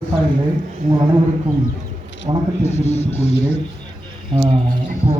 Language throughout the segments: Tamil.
விவசாயிகளே உங்கள் அனைவருக்கும் வணக்கத்தை தெரிவித்துக் கொள்கிறேன். இப்போ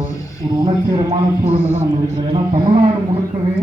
ஒரு உணர்ச்சிகரமான சூழ்நிலை தான் நம்ம இருக்கிறோம். ஏன்னா தமிழ்நாடு முழுக்கவே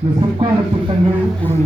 இந்த சிப்காடு திட்டங்கள் ஒரு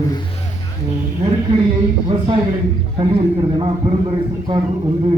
நெருக்கடியை விவசாயிகளை தள்ளி இருக்கிறது. ஏன்னா பெருந்துறை சிப்காடு வந்து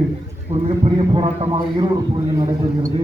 ஒரு மிகப்பெரிய போராட்டமாக ஈரோடு பகுதியில் நடைபெறுகிறது.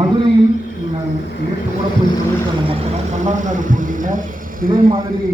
மதுரையில் நேற்று கூட போய் மக்கள் கல்லாங்காடு பகுதியில் இதே மாதிரி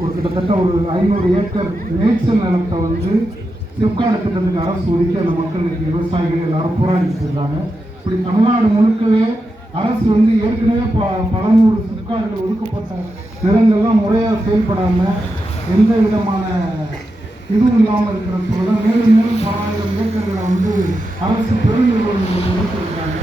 ஒரு கிட்டத்தட்ட ஒரு ஐநூறு ஏக்கர் மேய்ச்சல் நிலத்தை வந்து சிப்காடு திட்டத்துக்கு அரசு ஒதுக்கி அந்த மக்கள் விவசாயிகள் எல்லாரும் போராடிட்டு இருக்காங்க. இப்படி தமிழ்நாடு முழுக்கவே அரசு வந்து ஏற்கனவே ப பல நூறு சிப்காடுகள் ஒதுக்கப்பட்ட நிலங்கள்லாம் முறையாக செயல்படாமல் எந்த விதமான இதுவும் இல்லாமல் இருக்கிற சூழல மேலும் மேலும் பல ஆயிரம் ஏக்கர்களை வந்து அரசு பெருநிறுவனங்களுக்கு ஒதுக்கியிருக்காங்க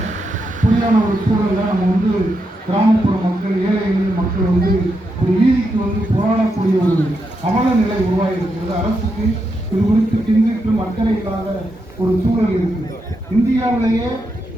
இப்படியான ஒரு சூழலில் நம்ம வந்து கிராமப்புற மக்கள் ஏழை எளிய மக்கள் வந்து ஒரு வீதிக்கு வந்து போராடக்கூடிய ஒரு அவல நிலை உருவாகி இருக்கிறது அரசுக்கு இது குறித்து சிந்திக்கும் ஒரு சூழல் இருக்குது. இந்தியாவிலேயே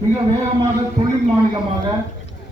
மிக வேகமாக தொழில் மாநிலமாக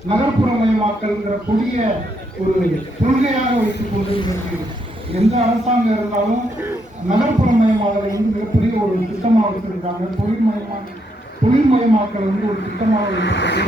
நகர்ப்புறமயமாக்கல்ங்கிற புதிய ஒரு கொள்கையாக வைத்துக் கொண்டிருக்கிறது. எந்த அரசாங்கம் இருந்தாலும் நகர்ப்புறமயமாதலை வந்து மிகப்பெரிய ஒரு திட்டமாக வச்சிருக்காங்க. தொழில்மயமாக தொழில்மயமாக்கல் வந்து ஒரு திட்டமாக இருக்கிறது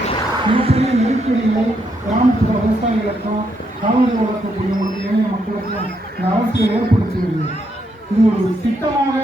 மிகப்பெரிய நெருக்கடிகளை கிராமப்புற விவசாயிகளுக்கும் கால்நடை வளர்க்கக்கூடியவங்களுக்கு ஏனைய மக்களுக்கும் இந்த அரசியல் வருகிறது இது ஒரு திட்டமாக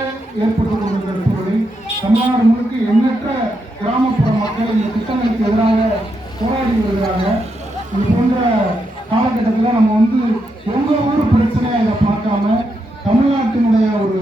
ஏற்படுத்தப்பட்டிருக்கிற கொண்டிருக்கிற தமிழ்நாடு முழுக்க எண்ணற்ற கிராமப்புற மக்கள் இந்த திட்டங்களுக்கு எதிராக போராடி வருகிறாங்க. இது போன்ற காலகட்டத்தில் நம்ம வந்து எந்த ஊர் பிரச்சனையாக இதை பார்க்காம தமிழ்நாட்டினுடைய ஒரு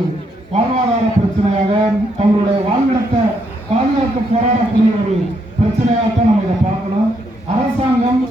வாழ்வாதார பிரச்சனையாக தங்களுடைய வாழ்விடத்தை பாதுகாக்க போராடக்கூடிய ஒரு பிரச்சனையாகத்தான் நம்ம இதை பார்க்கணும். அரசாங்கம்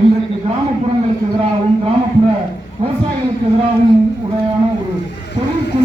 இன்றைக்கு கிராமப்புறங்களுக்கு எதிராகவும் கிராமப்புற விவசாயிகளுக்கு எதிராகவும் உடையான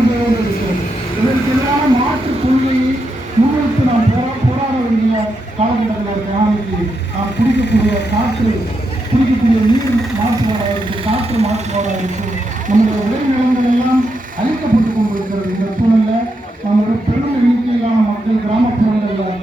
ஒரு இருக்கிறது இதற்கு எதிரான மாற்று கொள்கையை முன்வைத்து நாம் போரா போராட வேண்டிய காலகட்டத்தில் இருக்கு நாளைக்கு நாம் குடிக்கக்கூடிய காற்று குடிக்கக்கூடிய நீர் மாசுபாடாக இருக்கு காற்று மாசுபாடாக இருக்கு நம்முடைய விளைநிலங்கள் எல்லாம் அழிக்கப்பட்டு கொண்டிருக்கிறது இந்த சூழல்ல நம்முடைய பெரும் எண்ணிக்கையிலான மக்கள் கிராமப்புறங்களில்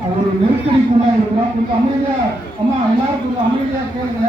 அது ஒரு நெருக்கடிக்குள்ளா இருக்கிறோம் கொஞ்சம் அமைதியா அம்மா எல்லாரும் கொஞ்சம் அமைதியா கேளுங்க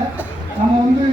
நம்ம வந்து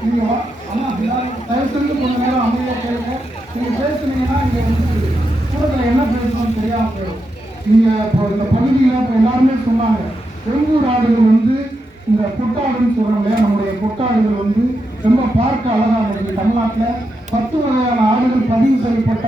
நீங்க வா- அம்மா எல்லாரும் தயவு செஞ்சு கொஞ்ச நேரம் அமைதியா கேளுங்க நீங்க பேசுனீங்கன்னா இங்க வந்து கூடத்துல என்ன பேசணும்னு தெரியாம போயிடும் நீங்க இப்போ இந்த பகுதியில இப்போ எல்லாருமே சொன்னாங்க ஆடுகள் வந்து இந்த புட்டாடுன்னு சொல்கிறோம் இல்லையா நம்முடைய புட்டாடுகள் வந்து ரொம்ப பார்க்க அழகாக இருக்குது. தமிழ்நாட்டில் பத்து வகையான ஆடுகள் பதிவு செய்யப்பட்ட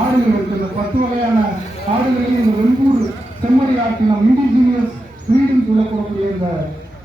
ஆடுகள் இருக்குது இந்த பத்து வகையான ஆடுகளில் இந்த வெங்கூர் செம்மறி ஆட்டினம் இண்டிஜினியஸ் வீடுன்னு சொல்லக்கூடிய இந்த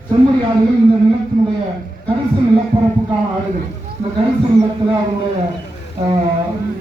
செம்மறி ஆடுகள் இந்த நிலத்தினுடைய கரிசல் நிலப்பரப்புக்கான ஆடுகள். இந்த கரிசல் நிலத்தில் அதனுடைய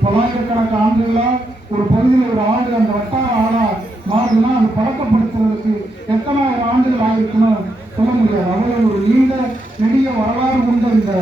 பல்லாயிரக்கணக்கான ஆண்டுகளாக ஒரு பகுதியில் ஒரு ஆடு அந்த வட்டார ஆடாக மாறுதுன்னா அது பழக்கப்படுத்துறதுக்கு எத்தனாயிரம் ஆண்டுகள் ஆகிருக்குன்னு சொல்ல முடியாது. அவ்வளவு ஒரு நீண்ட நெடிய வரலாறு கொண்ட இந்த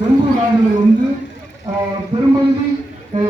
வெண்பூர் ஆடுகள் வந்து பெரும்பகுதி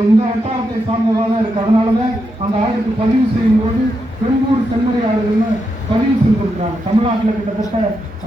இந்த வட்டாரத்தை சார்ந்ததாக தான் இருக்குது அதனால தான் அந்த ஆடுக்கு பதிவு செய்யும்போது பெரும்பூர் செம்மறி ஆடுகள்னு பதிவு செஞ்சுருக்கிறாங்க. தமிழ்நாட்டில் கிட்டத்தட்ட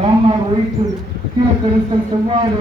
ராம்நாடு ஒயிட்டு கீழக்கெழுத்தல் செவ்வாடு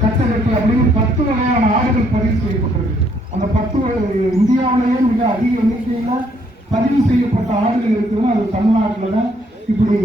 கட்டகட்டி அப்படின்னு பத்து வகையான ஆடுகள் பதிவு செய்யப்பட்டிருக்கு. அந்த பத்து வகை- இந்தியாவிலேயே மிக அதிக எண்ணிக்கையில் பதிவு செய்யப்பட்ட ஆடுகள் இருக்குதுன்னா அது தமிழ்நாட்டில் தான் இப்படி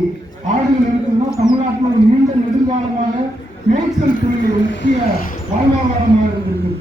ஆடுகள் இருக்குதுன்னா தமிழ்நாட்டில் ஒரு நீண்ட நெடுங்காலமாக மேய்ச்சல் தொழில் ஒரு முக்கிய வாழ்வாதாரமாக இருந்திருக்கு.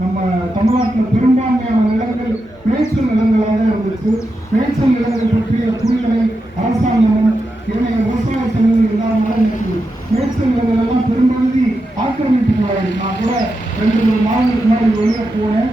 நம்ம தமிழ்நாட்டில் பெரும்பான்மையான நிலங்கள் மேய்ச்சல் நிலங்களாக இருந்துச்சு மேய்ச்சல் நிலங்கள் பற்றிய புரிதலை அரசாங்கமும் ஏனைய விவசாய சங்கங்கள் இல்லாமல் இன்னைக்கு மேய்ச்சல் நிலங்கள் எல்லாம் பெரும்பகுதி ஆக்கிரமிப்புகளாக நான் கூட ரெண்டு மூணு மாதங்களுக்கு முன்னாடி வெளியே போனேன்.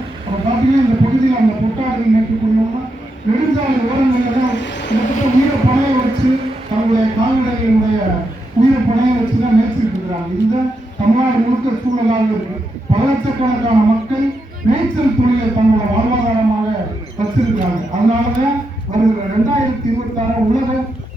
அதனாலதான் வருகிற ரெண்டாயிரத்தி இருபத்தி ஆறு உலக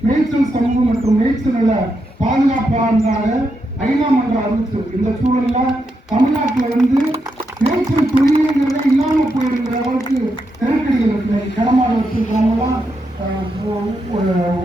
மேய்ச்சல் சமூகம் மற்றும் மேய்ச்சல் நில பாதுகாப்பு ஆண்டாக ஐநா மன்றம் அறிவிச்சிருக்கு இந்த சூழல்ல தமிழ்நாட்டில் வந்து மேய்ச்சல் தொழிலுங்கிறதே இல்லாம போயிருக்கிற அளவுக்கு நெருக்கடிகள் இருக்கு கடமாடு வச்சிருக்கிறவங்களாம்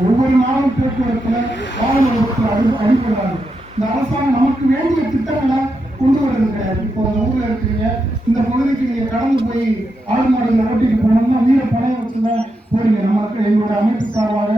ஒவ்வொரு நாளும் போக்குவரத்துல வாகன விபத்துல அடிபடுறாங்க. இந்த அரசாங்கம் நமக்கு வேண்டிய திட்டங்களை கொண்டு வர்றது கிடையாது இப்போ அந்த ஊர்ல இருக்கிறீங்க இந்த பகுதிக்கு நீங்க கடந்து போய் ஆடு மாடுகளை ஓட்டிட்டு போனோம்னா வீர பணைய வச்சுதான் போறீங்க. நமக்கு எங்களோட அமைப்பு சார்பாக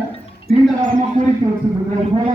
நீண்ட காலமா கோரிக்கை வச்சிருக்கு போல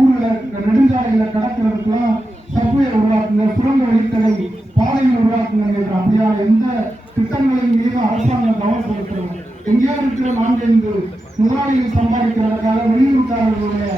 ஊர்ல நெடுஞ்சாலைகளை கடக்கிறதுக்கெல்லாம் சப்வே உருவாக்குங்க சுரங்க வழித்தடை பாதைகள் உருவாக்குங்க அப்படியா எந்த திட்டங்களின் மீது அரசாங்கம் கவனம் செலுத்தணும். எங்கேயாவது இருக்கிற நான்கைந்து முதலாளிகள் சம்பாதிக்கிறதுக்காக வெளியூர்காரர்களுடைய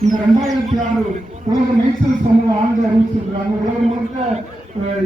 இந்த ரெண்டாயிரத்தி ஆறு உலக மேய்ச்சல் சமூக ஆண்டு அறிவிச்சிருக்கிறாங்க உலகம் முழுக்க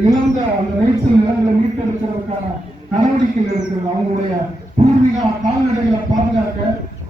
இழந்த அந்த மேய்ச்சல் நிலங்களை மீட்டெடுக்கிறதுக்கான நடவடிக்கைகள் இருக்கிறது. அவங்களுடைய பூர்வீக கால்நடைகளை பாதுகாக்க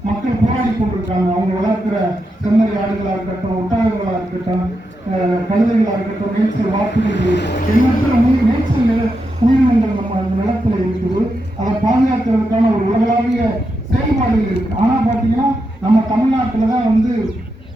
மக்கள் போராடி கொண்டிருக்காங்க. அவங்க வளர்க்கிற செம்மறி ஆடுகளா இருக்கட்டும் ஒட்டகங்களா இருக்கட்டும் அஹ், கழுதைகளா இருக்கட்டும் மேய்ச்சல் வாக்குகள் எண்ணற்ற உயிர் மேய்ச்சல் நில உயிரினங்கள் நம்ம அந்த நிலத்துல இருக்குது. அதை பாதுகாக்கிறதுக்கான ஒரு உலகளாவிய செயல்பாடுகள் இருக்கு. ஆனா பாத்தீங்கன்னா நம்ம தமிழ்நாட்டுல தான் வந்து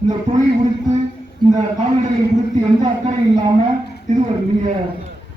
இந்த தொழில் குறித்து இந்த கால்நடைகள் குறித்து எந்த அக்கறையும் இல்லாம இது ஒரு நீங்க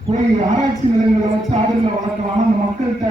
போய் ஆராய்ச்சி நிலையங்களை வச்சு ஆடுகளை வளர்க்கலாம் ஆனால் அந்த மக்கள்கிட்ட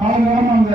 காலங்காலமா அந்த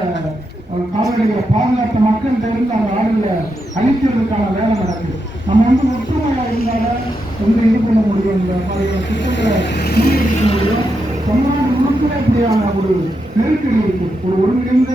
கால்நடைகளை பாதுகாத்த மக்கள்கிட்ட இருந்து அந்த ஆடுகளை அழிக்கிறதுக்கான வேலை நடக்குது. நம்ம வந்து ஒற்றுமையா இருந்தாலும் வந்து இது பண்ண முடியும். இந்த மாதிரியான திட்டங்களை முன்னெடுக்க முடியும். தமிழ்நாடு முழுக்க இப்படியான ஒரு நெருக்கடி இருக்கு. ஒரு ஒருங்கிணைந்த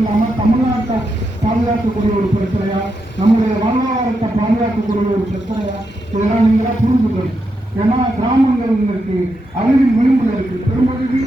இல்லாமல் இல்லாம தமிழ்நாட்டை பாதுகாக்கக்கூடிய ஒரு பிரச்சனையா? நம்முடைய வாழ்வாதாரத்தை பாதுகாக்கக்கூடிய ஒரு பிரச்சனையா? இதெல்லாம் நீங்களா புரிஞ்சுக்கணும். ஏன்னா கிராமங்கள் இன்னைக்கு அறிவின் விளிம்புல இருக்கு. பெரும்பகுதி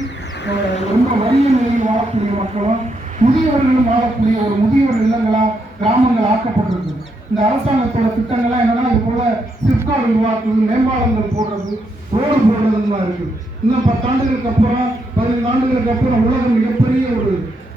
ரொம்ப வறிய நிலையில் வாழக்கூடிய மக்களும் முதியவர்களும் வாழக்கூடிய ஒரு முதியவர் இல்லங்களா கிராமங்கள் ஆக்கப்பட்டிருக்கு. இந்த அரசாங்கத்தோட திட்டங்கள்லாம் என்னன்னா இது போல சிப்காட் உருவாக்குறது மேம்பாலங்கள் போடுறது ரோடு போடுறதுலாம் இருக்கு. இன்னும் பத்தாண்டுகளுக்கு அப்புறம் பதினைந்து ஆண்டுகளுக்கு அப்புறம் உலகம் மிகப்பெரிய ஒரு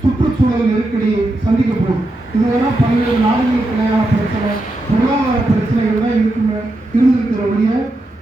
சுற்றுச்சூழல் நெருக்கடி சந்திக்கப்படும். போகுது பல்வேறு நாடுகளுக்கு இடையான பிரச்சனை பொருளாதார பிரச்சனைகள் தான் இருக்கும் இருந்திருக்கிற ஒழிய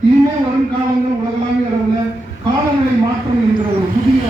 இனிமே வரும் காலங்கள் உலகளாவிய அளவில் காலநிலை மாற்றம் என்கிற ஒரு புதிய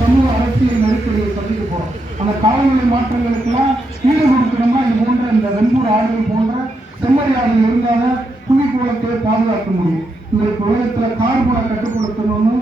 சமூக அரசியல் நெருக்கடியை சந்திக்க போகிறோம் அந்த காலநிலை மாற்றங்களுக்கெல்லாம் ஈடு கொடுக்கணும்னா இது போன்ற இந்த வெண்பூர் ஆடுகள் போன்ற செம்மறி ஆடுகள் இருந்தாலும் புவிக்கோளத்தை பாதுகாக்க முடியும். இதற்கு உலகத்தில் கார்பனை கட்டுப்படுத்தணும்னு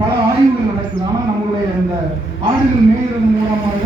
பல ஆய்வுகள் நடக்குது. ஆனால் நம்மளுடைய அந்த ஆடுகள் மேயிறது மூலமாக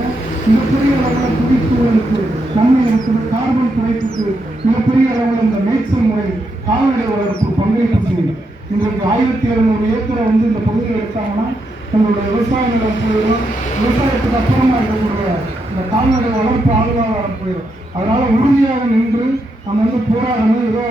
மிகப்பெரிய அளவில் புவிச்சூழலுக்கு நன்மை இருக்குது கார்பன் குறைப்புக்கு மிகப்பெரிய அளவில் இந்த மேய்ச்சல் முறை கால்நடை வளர்ப்பு பங்களிப்பு செய்யும் இன்றைக்கு ஆயிரத்தி எழுநூறு ஏக்கரை வந்து இந்த பகுதியில் எடுத்தாங்கன்னா உங்களுடைய விவசாய நிலம் போயிடும். விவசாயத்துக்கு அப்புறமா இருக்கக்கூடிய இந்த கால்நடை வளர்ப்பு ஆளுநராக போயிடும். அதனால உறுதியாக நின்று நம்ம வந்து போராடணும். ஏதோ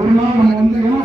ஒரு நாள் நம்ம வந்து ஏன்னா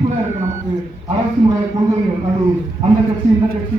சு- இருக்கு நமக்கு அரசு கொள்கைகள். அது அந்த கட்சி இந்த கட்சி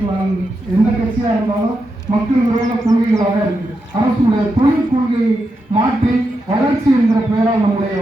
எந்த கட்சியா இருந்தாலும் மக்கள் விரோத கொள்கைகளாக இருக்கு. அரசுடைய தொழில் கொள்கையை மாற்றி வளர்ச்சி என்கிற பெயரால் நம்முடைய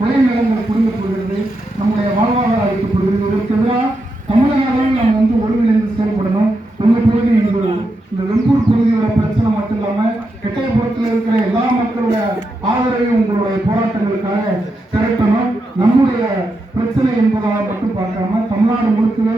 விளைநிலங்கள் புரிந்து நம்முடைய வாழ்வாதாரம் அளிக்கப்படுகிறது இதற்கு எதிராக தமிழக அளவில் நாம் வந்து ஒருங்கிணைந்து செயல்படணும். உங்க பிறகு இந்த இந்த வெம்பூர் பகுதியோட பிரச்சனை மட்டும் இல்லாம எட்டயபுரத்தில் இருக்கிற எல்லா மக்களுடைய ஆதரவையும் உங்களுடைய போராட்டங்களுக்காக திரட்டணும் நம்முடைய பிரச்சனை என்பதாக மட்டும் பார்க்காம தமிழ்நாடு முழுக்கவே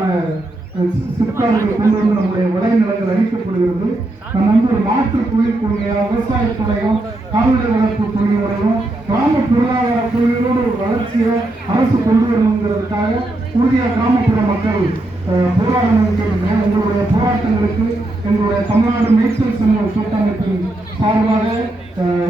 இப்படியான அஹ், கொண்டு வந்து நம்முடைய விளைநிலங்கள் அழிக்கப்படுகிறது. நம்ம வந்து ஒரு மாற்று தொழில் கொள்கையா விவசாயத்துறையும் கால்நடை வளர்ப்பு தொழிலோடையும் கிராம பொருளாதார தொழிலோடு ஒரு வளர்ச்சியை அரசு கொண்டு வரணுங்கிறதுக்காக உறுதியாக கிராமப்புற மக்கள் அஹ், போராடணும் சொல்லுங்க உங்களுடைய போராட்டங்களுக்கு எங்களுடைய தமிழ்நாடு மேய்ச்சல் சமூக கூட்டமைப்பின் சார்பாக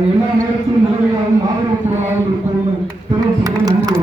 எல்லா நேரத்திலும் நிலவையாகவும் ஆதரவு பொருளாக இருக்கும் இருப்போம்னு நன்றி